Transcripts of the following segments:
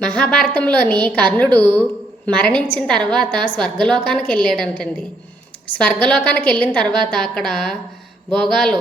మహాభారతంలోని కర్ణుడు మరణించిన తర్వాత స్వర్గలోకానికి వెళ్ళాడంటండి. స్వర్గలోకానికి వెళ్ళిన తర్వాత అక్కడ భోగాలు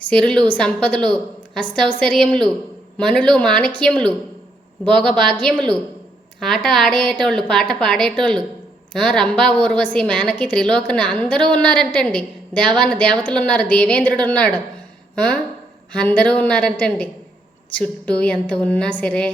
సిరులు సంపదలు అష్టౌశ్వర్యములు మనులు మాణిక్యములు భోగభాగ్యములు ఆట ఆడేటోళ్ళు పాట పాడేటోళ్ళు రంభా ఊర్వశి మేనకి త్రిలోకన అందరూ ఉన్నారంటండి. దేవాన్ని దేవతలు ఉన్నారు దేవేంద్రుడు ఉన్నాడు. అందరూ ఉన్నారంటండి. చుట్టూ ఎంత ఉన్నా సరే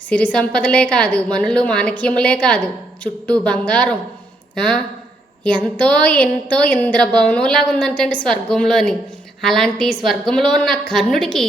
సిరి సంపదలే కాదు మనులు మాణిక్యములే కాదు చుట్టూ బంగారం. ఎంతో ఎంతో ఇంద్రభవనంలాగా ఉందంటండి స్వర్గంలోని. అలాంటి స్వర్గంలో ఉన్న కర్ణుడికి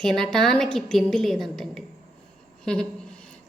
తినటానికి తిండి లేదంటండి.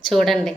చూడండి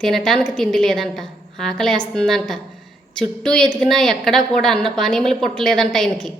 తినటానికి తిండి లేదంట ఆకలేస్తుందంట. చుట్టూ ఎతికినా ఎక్కడా కూడా అన్న పానీయములు పుట్టలేదంట ఆయనకి.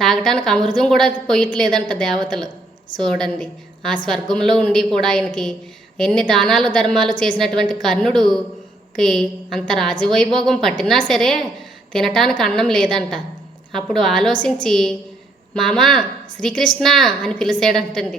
తాగటానికి అమృతం కూడా పోయట్లేదంట దేవతలు. చూడండి ఆ స్వర్గంలో ఉండి కూడా ఆయనకి ఎన్ని దానాలు ధర్మాలు చేసినటువంటి కర్ణుడుకి అంత రాజవైభోగం పట్టినా సరే తినటానికి అన్నం లేదంట. అప్పుడు ఆలోచించి మామా శ్రీకృష్ణ అని పిలిచాడంటండి.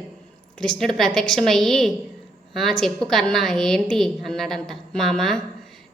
కృష్ణుడు ప్రత్యక్షమయ్యి "ఆ, చెప్పు కర్ణ ఏంటి? అన్నాడంట. మామా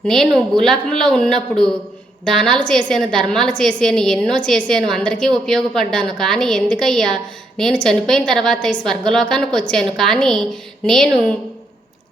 నేను భూలోకంలో ఉన్నప్పుడు దానాలు చేశాను ధర్మాలు చేశాను ఎన్నో చేశాను అందరికీ ఉపయోగపడ్డాను. కానీ ఎందుకయ్యా నేను చనిపోయిన తర్వాత ఈ స్వర్గలోకానికి వచ్చాను. కానీ నేను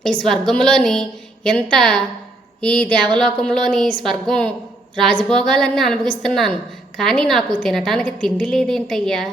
ఈ స్వర్గంలోని ఇంత ఈ దేవలోకంలోని స్వర్గం రాజభోగాలన్నీ అనుభవిస్తున్నాను. కానీ నాకు తినటానికి తిండి లేదేంటయ్యా?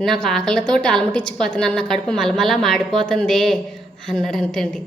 నాకు ఆకలితోటి అలమటిచ్చిపోతున్నాను. నా కడుపు మలమల మాడిపోతుందే అన్నాడంటండి.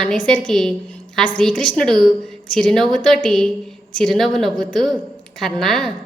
అనేసరికి ఆ శ్రీకృష్ణుడు చిరునవ్వుతోటి చిరునవ్వు నవ్వుతూ కన్నా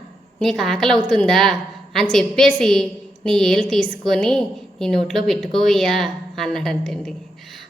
నీకు ఆకలి అవుతుందా అని చెప్పేసి నీ ఏలు తీసుకొని ఈ నోట్లో పెట్టుకోవయ్యా అన్నాడంటండి.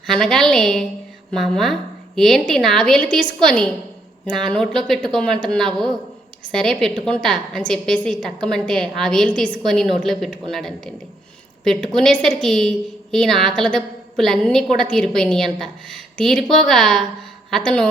అనగానే మామ ఏంటి నా వేలు తీసుకొని నా నోట్లో పెట్టుకోమంటున్నావు? సరే పెట్టుకుంటా అని చెప్పేసి టక్కమంటే ఆ వేలు తీసుకొని నోట్లో పెట్టుకున్నాడంటండి. పెట్టుకునేసరికి ఈయన ఆకలి దప్పులన్నీ కూడా తీరిపోయినాయి అంట తీరిపోగా అతను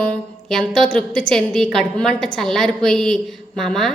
ఎంతో తృప్తి చెంది కడుపు మంట చల్లారిపోయి మామా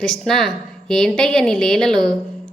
కృష్ణ ఏంటయ్యా నీ లీలలు?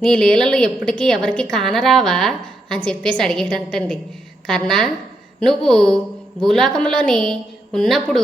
నీ లీలలు ఎప్పటికీ ఎవరికి కానరావా? అని చెప్పేసి అడిగాడంటండి. కర్ణ నువ్వు భూలోకంలోని ఉన్నప్పుడు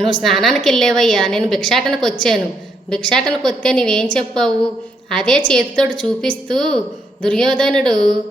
నువ్వు స్నానానికి వెళ్ళేవయ్యా. నేను భిక్షాటనకు వచ్చాను. భిక్షాటనకు వస్తే నువ్వేం చెప్పావు? అదే చేతితోటి చూపిస్తూ దుర్యోధనుడు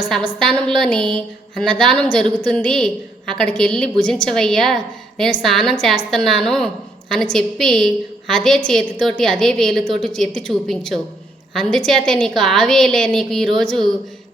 సంస్థానంలోని అన్నదానం జరుగుతుంది. అక్కడికి వెళ్ళి భుజించవయ్యా. నేను స్నానం చేస్తున్నాను అని చెప్పి అదే చేతితోటి అదే వేలుతోటి ఎత్తి చూపించావు. అందుచేతే నీకు ఆవేలే నీకు ఈరోజు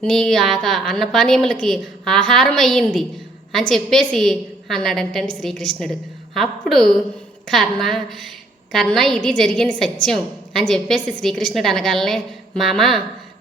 నీ అన్నపానీయములకి ఆహారం అయ్యింది అని చెప్పేసి అన్నాడంటండి శ్రీకృష్ణుడు. అప్పుడు కర్ణ కర్ణ ఇది జరిగిన సత్యం అని చెప్పేసి శ్రీకృష్ణుడు అనగాలనే మామా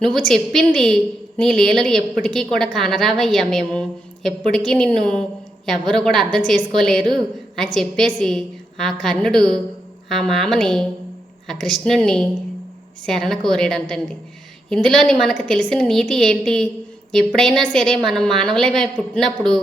నువ్వు చెప్పింది నీ లీలలు ఎప్పటికీ కూడా కానరావయ్యా మేము. ఎప్పటికీ నిన్ను ఎవరు కూడా అర్థం చేసుకోలేరు అని చెప్పేసి ఆ కర్ణుడు ఆ మామని ఆ కృష్ణుణ్ణి శరణ కోరాడంటండి. ఇందులోని మనకు తెలిసిన నీతి ఏంటి? ఎప్పుడైనా సరే మనం మానవులమే పుట్టినప్పుడు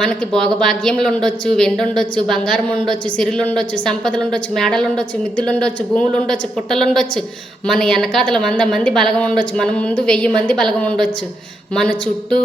మనకి భోగభాగ్యములు ఉండొచ్చు వెండి ఉండొచ్చు బంగారం ఉండొచ్చు సిరులు ఉండొచ్చు సంపదలు ఉండొచ్చు మేడలు ఉండొచ్చు మిద్దులు ఉండొచ్చు భూములు ఉండొచ్చు పుట్టలు ఉండొచ్చు మన వెనకాతల వంద మంది బలగం ఉండొచ్చు మన ముందు వెయ్యి మంది బలగం ఉండొచ్చు మన చుట్టూ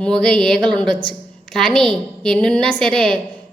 మూగ ఈగలు ఉండొచ్చు కానీ ఎన్నున్నా సరే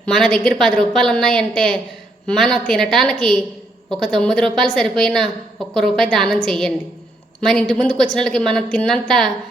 మన దగ్గర పది రూపాయలు ఉన్నాయంటే మనం తినటానికి ఒక తొమ్మిది రూపాయలు సరిపోయినా ఒక్క రూపాయి దానం చేయండి మన ఇంటి ముందుకు వచ్చిన వాళ్ళకి మనం తిన్నంత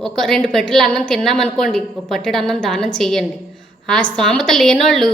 ఒక రెండు పెట్టెలు అన్నం తిన్నామనుకోండి ఒక పట్టెడు అన్నం దానం చేయండి ఆ స్తోమత లేనోళ్ళు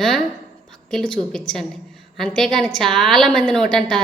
పక్కిల్లు పక్కిళ్ళు చూపించండి. అంతేగాని చాలామంది నోటంట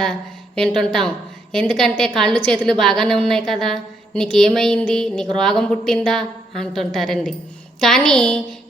వింటుంటాం. ఎందుకంటే కాళ్ళు చేతులు బాగానే ఉన్నాయి కదా నీకేమైంది నీకు రోగం పుట్టిందా అంటుంటారండి. కానీ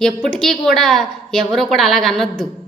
ఎప్పటికీ కూడా ఎవరు కూడా అలాగ అనొద్దు.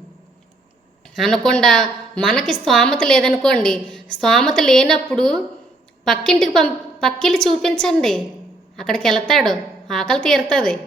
అనకుండా మనకి స్తోమత లేదనుకోండి స్తోమత లేనప్పుడు పక్కింటికి పం పక్కిల్లు చూపించండి. అక్కడికి వెళ్తాడు ఆకలి తీరుతుంది.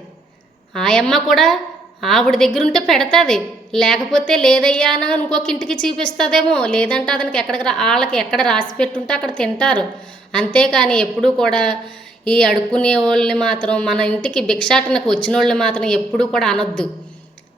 ఆయమ్మ కూడా ఆవిడ దగ్గర ఉంటే పెడతాది. లేకపోతే లేదయ్యా అని ఇంకొక ఇంటికి చూపిస్తుందేమో లేదంటే అతనికి ఎక్కడికి రా- వాళ్ళకి ఎక్కడ రాసి పెట్టుంటే అక్కడ తింటారు. అంతేకాని ఎప్పుడూ కూడా ఈ అడుక్కునే వాళ్ళని మాత్రం మన ఇంటికి భిక్షాటనకు వచ్చిన వాళ్ళని మాత్రం ఎప్పుడూ కూడా అనొద్దు.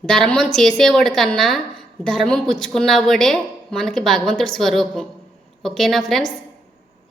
ధర్మం చేసేవాడు కన్నా ధర్మం పుచ్చుకున్నవాడే మనకి భగవంతుడి స్వరూపం. ఓకేనా ఫ్రెండ్స్?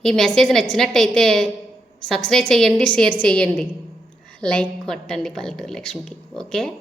ఈ మెసేజ్ నచ్చినట్టయితే సబ్స్క్రైబ్ చేయండి షేర్ చేయండి. లైక్ కొట్టండి పల్లెటూరు లక్ష్మికి. ఓకే?